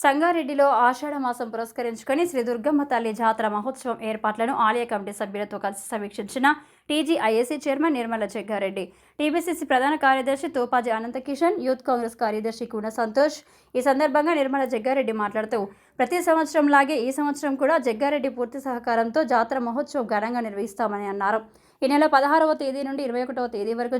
సంగారెడ్డిలో ఆషాఢ మాసం పురస్కరించుకొని శ్రీ దుర్గమ్మ తల్లి జాతర మహోత్సవం ఏర్పాట్లను ఆలయ కమిటీ సభ్యులతో కలిసి సమీక్షించిన TGIAC chairman Nirmala Jaggareddy TBCC ప్రధాన కార్యదర్శి తోపాజీ అనంతకిషన్ యూత్ కాంగ్రెస్ కార్యదర్శి కూన సంతోష్ ఈ సందర్భంగా నిర్మల జగ్గారెడ్డి మాట్లాడుతూ ప్రతి సంవత్సరం లాగే ఈ సంవత్సరం కూడా జగ్గారెడ్డి పూర్తి సహకారంతో జాతర మహోత్సవం ఘనంగా నిర్వహిస్తామని అన్నారు. ఈ నెల పదహారవ తేదీ నుండి ఇరవై ఒకటవ తేదీ వరకు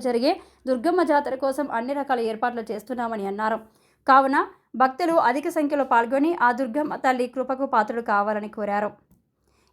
జరిగే దుర్గమ్మ జాతర కోసం అన్ని రకాల ఏర్పాట్లు చేస్తున్నామని అన్నారు. కావున భక్తులు అధిక సంఖ్యలో పాల్గొని ఆ దుర్గమ్మ తల్లి కృపకు పాత్రుడు కావాలని కోరారు.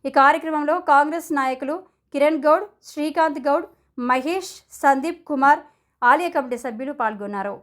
ఈ కార్యక్రమంలో కాంగ్రెస్ నాయకులు కిరణ్ గౌడ్ శ్రీకాంత్ గౌడ్ మహేష్ సందీప్ కుమార్ ఆలయ కమిటీ సభ్యులు పాల్గొన్నారు.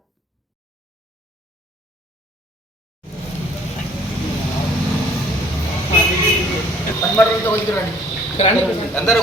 అందరూ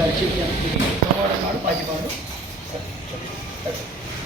సోమవారం నాడు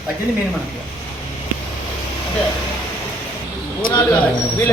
పద్దెనిమిది మెయిన్ మనకి అంటే బోనాలు వీళ్ళ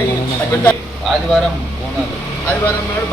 ఆదివారం బోనాలు ఆదివారం నాడు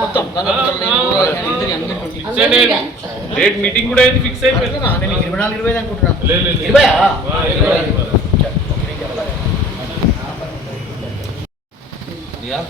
మొత్తం. డేట్ మీటింగ్ కూడా అయింది ఫిక్స్ అయిపోయింది. నేను ఇరవై నాలుగు ఇరవై అనుకుంటున్నాను. ఇరవై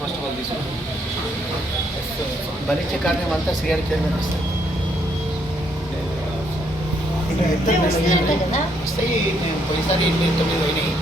ఫస్ట్ ఆఫ్ ఆల్ తీసుకో. బలిచ్చే కారణం అంతా శ్రీగారి ఇది ఎంత వస్తాయి మేము పోయినసారి ఎనిమిది తొమ్మిది పోయినాయి.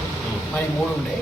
మరి మూడు ఉండే.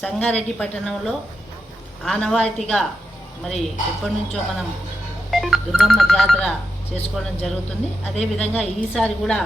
సంగారెడ్డి పట్టణంలో ఆనవాయితీగా మరి ఎప్పటి నుంచో మనం దుర్గమ్మ జాతర చేసుకోవడం జరుగుతుంది. అదేవిధంగా ఈసారి కూడా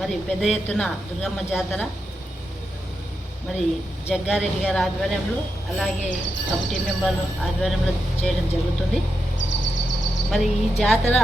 మరి పెద్ద ఎత్తున దుర్గమ్మ జాతర మరి జగ్గారెడ్డి గారి ఆధ్వర్యంలో అలాగే కమిటీ మెంబర్లు ఆధ్వర్యంలో చేయడం జరుగుతుంది. మరి ఈ జాతర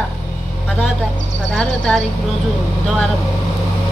పదహార పదహారో తారీఖు రోజు బుధవారం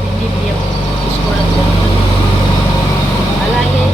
పిండి బియ్యం తీసుకోవడం జరుగుతుంది. అలాగే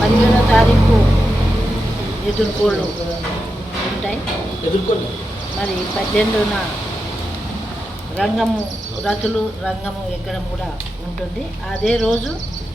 పదిహేడో తారీఖు ఎదుర్కోళ్ళు ఉంటాయి. మరి పద్దెనిమిదిన రంగము రతులు రంగము ఎక్కడం కూడా ఉంటుంది. అదే రోజు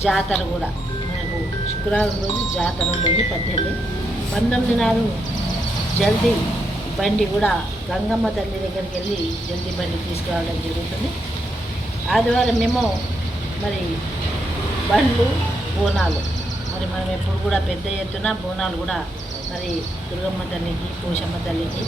జాతర కూడా. మనకు శుక్రవారం రోజు జాతర ఉంటుంది పద్దెనిమిది. పంతొమ్మిది నాడు జల్దీ బండి కూడా గంగమ్మ తల్లి దగ్గరికి వెళ్ళి జల్దీ బండి తీసుకురావడం జరుగుతుంది. ఆదివారం మేము మరి బండ్లు బోనాలు. మరి మనం ఎప్పుడు కూడా పెద్ద ఎత్తున బోనాలు కూడా మరి దుర్గమ్మ తల్లికి పోషమ్మ తల్లికి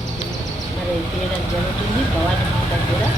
మరి తీయడం జరుగుతుంది. భవానీ మాతకు కూడా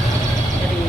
మరి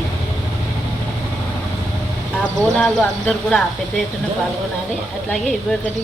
ఆ బోనాలు అందరూ కూడా పెద్ద ఎత్తున పాల్గొనాలి. అట్లాగే ఇరవై ఒకటి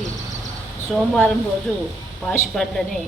సోమవారం రోజు పాషిబండ్లని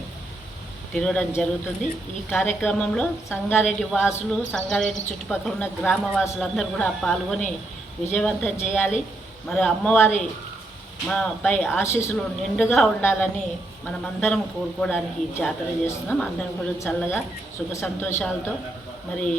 తిరగడం జరుగుతుంది. ఈ కార్యక్రమంలో సంగారెడ్డి వాసులు సంగారెడ్డి చుట్టుపక్కల ఉన్న గ్రామ వాసులందరూ కూడా పాల్గొని విజయవంతం చేయాలి. మరి అమ్మవారి మాపై ఆశీస్సులు నిండుగా ఉండాలని మనం అందరం కోరుకోవడానికి జాతర చేస్తున్నాం. అందరం కూడా చల్లగా సుఖ సంతోషాలతో మరి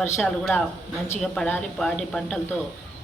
వర్షాలు కూడా మంచిగా పడాలి. పాడి పంటలతో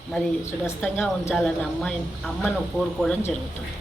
మరి సురస్థంగా ఉంచాలని అమ్మాయి అమ్మను కోరుకోవడం జరుగుతుంది.